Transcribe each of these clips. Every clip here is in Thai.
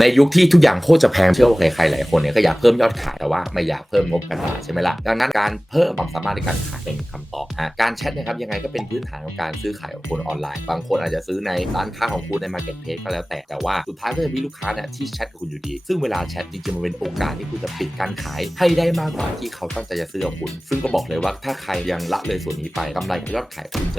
ในยุคที่ทุกอย่างโคตรจะแพงเชื่อว่าใครๆหลายคนเนี่ยก็อยากเพิ่มยอดขายแต่ว่าไม่อยากเพิ่มงบการตลาดใช่ไหมล่ะดังนั้นการเพิ่มความสามารถในการขายเป็นคำตอบฮะการแชทนะครับยังไงก็เป็นพื้นฐานของการซื้อขายของคนออนไลน์ บางคนอาจจะซื้อในร้านค้าของคุณในมาร์เก็ตเพจก็แล้วแต่แต่ว่าสุดท้ายก็จะมีลูกค้าเนี่ยที่แชทกับคุณอยู่ดี ซึ่งเวลาแชทจริงๆมันเป็นโอกาสที่คุณจะปิดการขาย ให้ได้มากกว่าที่เขาตั้งใจจะซื้อกับคุณ ซึ่งก็บอกเลยว่าถ้าใครยังละเลยส่วนนี้ไปกำไรยอดขายคุณจ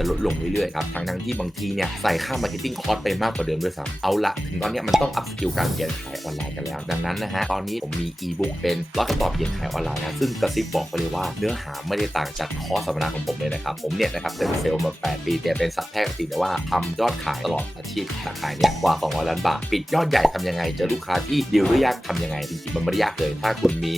ะลดลงเรื่อยๆครับทั้งทั้งๆที่บางทีเนี่ยใส่ค่ามาร์เก็ตติ้งคอร์สไปมากกว่าเดิมด้วยซ้ำเอาละถึงตอนนี้มันต้องอัพสกิลการเขียนขายออนไลน์กันแล้ว ดังนั้นนะฮะตอนนี้ผมมีอีบุ๊กเป็นร้อยคำตอบเขียนขายออนไลน์นะซึ่งกระซิบบอกไปเลยว่าเนื้อหาไม่ได้ต่างจากคอร์สสัมมนาของผมเลยนะครับ ผมเนี่ยนะครับเป็นเซลล์มา 8 ปี แต่เป็นสัตว์แพทย์จริงแต่ว่าทำยอดขายตลอดอาชีพสาขายเนี่ยกว่า 200 ล้านบาท ปิดยอดใหญ่ทำยังไงเจอลูกค้าที่ดีลด้วยยากทำยังไงจริงๆมันไม่ได้ยากเลย ถ้าคุณมี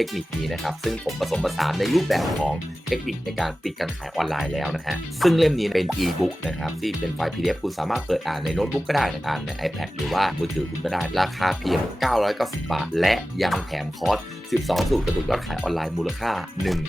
ทคนิคนี้นะครับ ซึ่งผมผสมผสานในรูปแบบของเทคนิคในการปิดการขายออนไลน์แล้วนะฮะซึ่งเล่มนี้เป็น e-book นะครับที่เป็นไฟล์ PDF คุณสามารถเปิดอ่านในโน้ตบุ๊กก็ได้นะอ่านใน iPad หรือว่ามือถือคุณก็ได้ราคาเพียง 990 บาท และยังแถมคอร์ส12 สูตรกระตุกยอดขายออนไลน์มูลค่า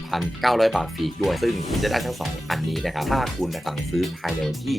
1,900 บาทฟรีด้วย ซึ่งคุณจะได้ทั้ง 2 อันนี้นะครับถ้าคุณสั่งซื้อภายในวันที่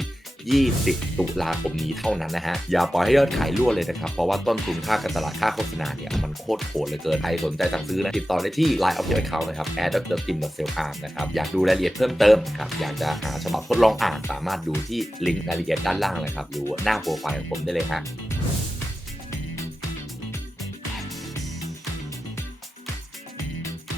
20 ตุลาคมนี้เท่านั้นนะฮะ อย่าปล่อยให้ยอดขายรั่วเลยนะครับ เพราะว่าต้นทุนค่าการตลาดค่าโฆษณาเนี่ย มันโคตรโหดเลยเกิน ใครสนใจสั่งซื้อนะ ติดต่อได้ที่ Line Official Account นะครับ a d d r t i m s e l a r m นะครับ อยากดูรายละเอียดเพิ่มเติมครับ อยากจะหาฉบับทดลองอ่านสามารถดูที่ลิงก์รายละเอียดด้านล่างเลยครับหรือหน้าโปรไฟล์ของผมได้เลยฮะ